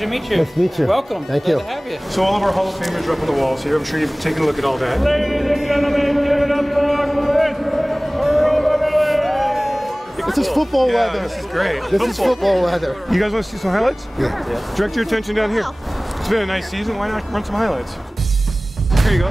to meet you. Nice to meet you. Welcome. Thank Glad you. to have you. So all of our Hall of Famers are up on the walls here. I'm sure you've taken a look at all that. Ladies and gentlemen, give it up for Chris This is football Yeah, weather. this is great. This is football weather. You guys want to see some highlights? Yeah. Direct your attention down here. It's been a nice season. Why not run some highlights? Here you go.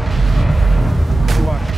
Watch.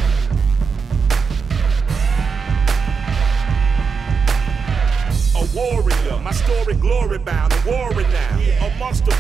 A warrior, my story glory bound, a warrior now.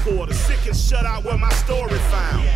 The sick and shut out where my story found.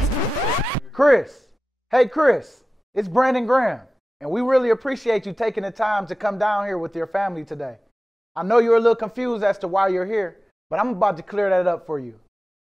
Chris. Hey, Chris. It's Brandon Graham. And we really appreciate you taking the time to come down here with your family today. I know you're a little confused as to why you're here, but I'm about to clear that up for you.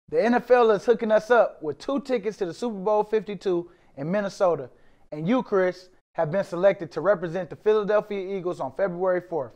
The NFL is hooking us up with two tickets to the Super Bowl 52 in Minnesota. And you, Chris, have been selected to represent the Philadelphia Eagles on February 4th.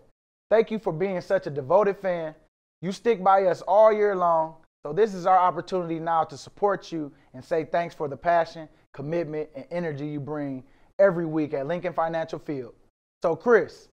Thank you for being such a devoted fan. You stick by us all year long. So this is our opportunity now to support you and say thanks for the passion, commitment, and energy you bring every week at Lincoln Financial Field. So Chris,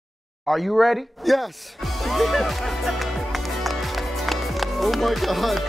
are you ready? Yes. oh my God.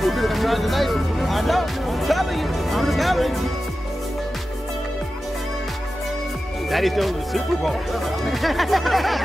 Congratulations. I know. I'm telling you. I'm telling you. Daddy's going to the Super Bowl.